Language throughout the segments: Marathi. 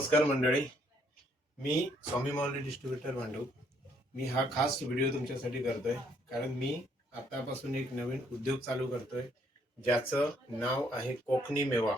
नमस्कार मंडळी. मी स्वामी माऊली डिस्ट्रीब्युटर मांडू मी हा खास व्हिडिओ तुमच्यासाठी करतोय. कारण मी आतापासून एक नवीन उद्योग चालू करतोय ज्याचं नाव आहे कोकणी मेवा.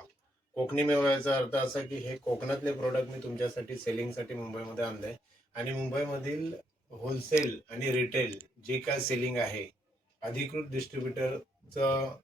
कोकणी मेवा याचा अर्थ असा की हे कोकणातले प्रोडक्ट मी तुमच्यासाठी सेलिंगसाठी मुंबईमध्ये आणलंय. आणि मुंबईमधील होलसेल आणि रिटेल जे काय सेलिंग आहे अधिकृत डिस्ट्रीब्युटरचं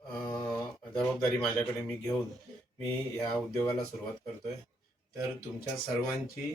जबाबदारी माझ्याकडे मी घेऊन मी या उद्योगाला सुरुवात करतोय. तर तुमच्या सर्वांची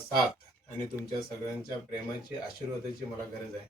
साथ आणि तुमच्या सगळ्यांच्या प्रेमाची आशीर्वादाची मला गरज आहे.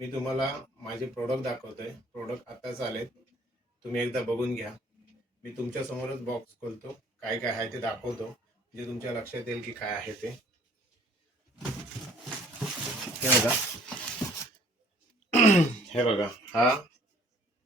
मी तुम्हाला माझे प्रोडक्ट दाखवतोय. प्रोडक्ट आताच आलेत. तुम्ही एकदा बघून घ्या. मी तुमच्या समोरच बॉक्स खोलतो. काय काय आहे ते दाखवतो. म्हणजे तुमच्या लक्षात येईल की काय आहे ते. हे बघा. हे बघा. हा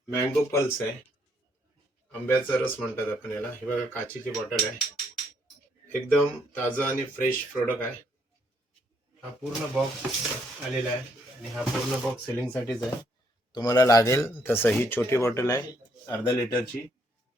मँगो पल्स आहे. आंब्याचा रस म्हणतात आपण याला. हे बघा काचीची बॉटल आहे. एकदम ताजं आणि फ्रेश प्रोडक्ट आहे. हा पूर्ण बॉक्स आलेला आहे आणि हा पूर्ण बॉक्स सेलिंगसाठीच आहे. तुम्हाला लागेल तसं ही छोटी बॉटल आहे अर्धा लिटरची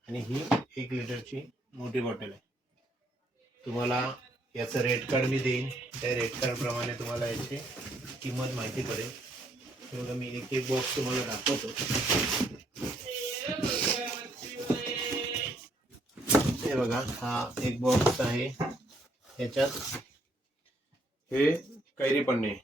आणि ही एक लिटरची मोठी बॉटल आहे. तुम्हाला याचं रेट कार्ड मी देईन. त्या रेट कार्डप्रमाणे तुम्हाला याची किंमत माहिती पडेल. तेवढं मी एक एक बॉक्स तुम्हाला दाखवतो. बघा हा एक बॉक्स आहे. याच्यात हे कैरी पन्ने.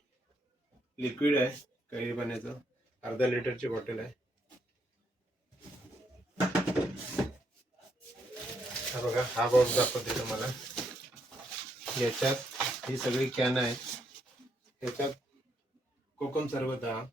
लिक्विड आहे कैरी पन्नेचं. अर्धा लिटरची बॉटल आहे. हा बघा हा बॉक्स दाखवते तुम्हाला. याच्यात ही सगळी कॅन आहेत. याच्यात कोकम सरबत हा.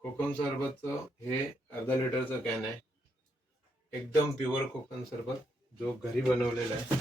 कोकम सरबतचं हे अर्धा लिटरचं कॅन आहे. एकदम प्युअर कोकम सरबत. जो घरी बनवलेला आहे.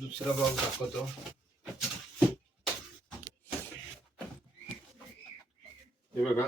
दुसरा बॉक्स दाखवतो. हे बघा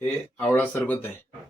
हे आवळा सरबत आहे.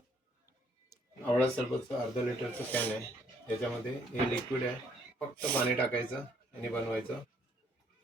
आवळा सरबतचं अर्धा लिटरचं कॅन आहे. त्याच्यामध्ये हे लिक्विड आहे. फक्त पाणी टाकायचं आणि बनवायचं.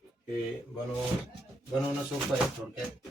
हे बनव बनवणं सोपं आहे थोडक्यात.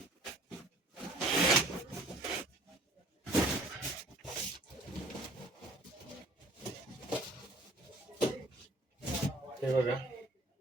हे बघा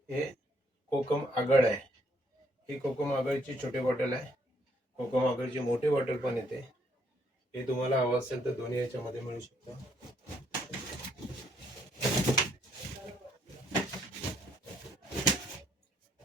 हे कोकम आगळ आहे. ही कोकम आगळची छोटी बॉटल आहे. कोकम आगळची मोठी बॉटल पण येते. हे तुम्हाला हवं असेल तर दोन्ही याच्यामध्ये मिळू शकतं.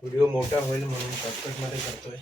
व्हिडिओ मोठा होईल म्हणून शॉर्टकट करतोय.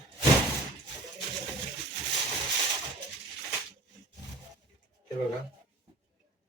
हे बघा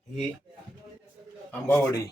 ही आंबावडी.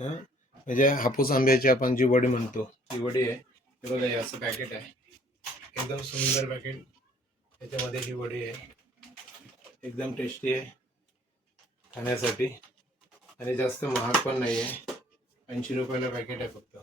हं? म्हणजे हापूस आंब्याची आपण जी वडी म्हणतो ती वडी आहे हे बघा हे असं पॅकेट आहे. एकदम सुंदर पॅकेट त्याच्यामध्ये ही वडी आहे. एकदम टेस्टी आहे. खाण्यासाठी. आणि जास्त महाग पण नाही आहे ऐंशी रुपयाला पॅकेट आहे फक्त.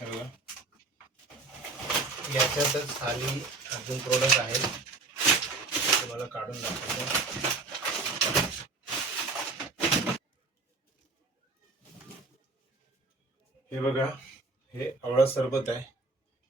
हे बघा. याच्यातच खाली अजून प्रोडक्ट आहेत. तुम्हाला काढून दाखवतो. हे बघा हे आवळा सरबत आहे.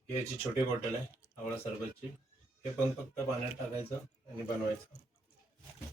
ही याची छोटी बॉटल आहे आवळा सरबतची. हे पण फक्त पाण्यात टाकायचं आणि बनवायचं.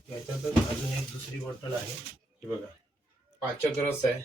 याच्यातच अजून एक दुसरी बॉटल आहे. ही बघा पाचक रस आहे.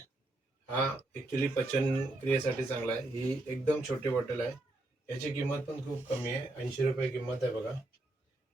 हा ॲक्च्युली पचन क्रियेसाठी चांगला आहे. ही एकदम छोटी बॉटल आहे. याची किंमत पण खूप कमी आहे. ऐंशी रुपये किंमत आहे बघा.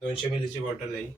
दोनशे मिलीची बॉटल आहे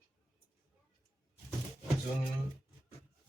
अजून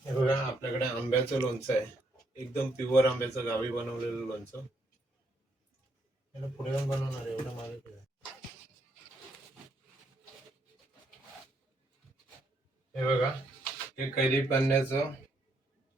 हे बघा आपल्याकडे आंब्याचं लोणचं आहे. एकदम प्युअर आंब्याचं गावी बनवलेलं लोणचं. पुढे जाऊन बनवणार एवढं आहे. हे बघा हे कैरी पाण्याचं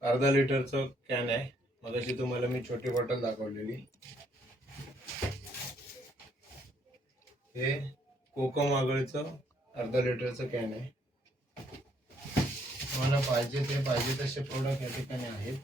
अर्धा लिटरचं कॅन आहे. मगाशी तुम्हाला मी छोटी बॉटल दाखवलेली. हे कोकम आगळचं अर्धा लिटरचं कॅन आहे. तुम्हाला पाहिजे ते पाहिजे तसे प्रोडक्ट या ठिकाणी आहेत.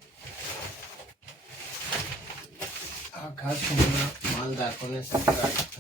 हा खास तुम्हाला माल दाखवण्यासाठी वाटत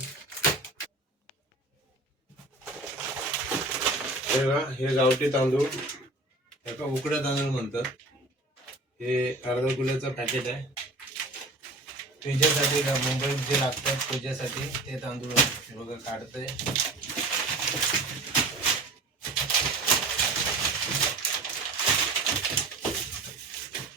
हे बघा हे गावठी तांदूळ याका उकड्या तांदूळ म्हणतात. हे अर्धा किलोचं पॅकेट आहे. पूजेसाठी मुंबईत जे लागतात पूजेसाठी ते तांदूळ बघा काढतंय.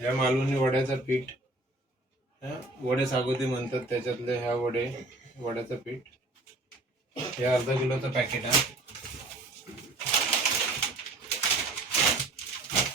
ह्या मालवणी वड्याचं पीठ ह्या वडे सागोती म्हणतात त्याच्यातले ह्या वडे वड्याचं पीठ. हे अर्धा किलोचं पॅकेट आहे.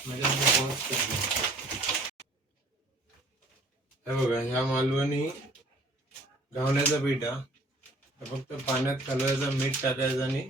म्हणजे हे बघा ह्या मालवणी गावण्याचं पीठ हा फक्त पाण्यात कालवायचा मीठ टाकायचं आणि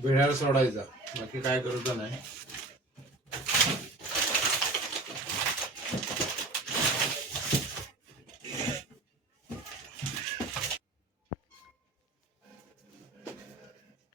भिडायला सोडायचा. बाकी काय करूचं नाही.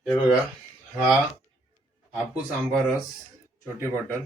हे बघा हा हापूस आंबा रस छोटी बॉटल.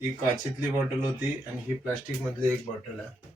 ती काचेतली बॉटल होती आणि ही प्लास्टिक मधली एक बॉटल आहे.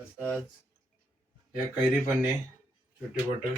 तसाच या कैरी पन्ने छोटी बॉटल.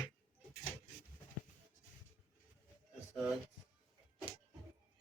तसाच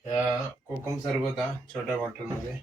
ह्या कोकम सरबत हा छोट्या बॉटलमध्ये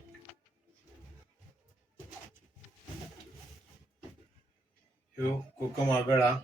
ह्यो कोकम आगळा.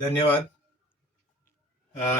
धन्यवाद.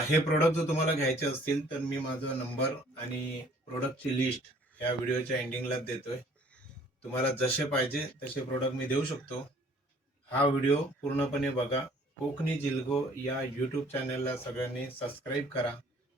हे प्रोडक्ट जर तुम्हाला घ्यायचे असतील तर मी माझा नंबर आणि प्रोडक्टची लिस्ट या व्हिडिओच्या एंडिंगला देतोय. तुम्हाला जसे पाहिजे तसे प्रोडक्ट मी देऊ शकतो. हा व्हिडिओ पूर्णपणे बघा. कोकणी जिल्गो या यूट्यूब चॅनलला सगळ्यांनी सबस्क्राईब करा.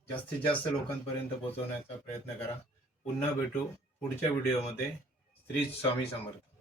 जास्तीत जास्त लोकांपर्यंत पोहोचवण्याचा प्रयत्न करा. पुन्हा भेटू पुढच्या व्हिडिओमध्ये श्री स्वामी समर्थ.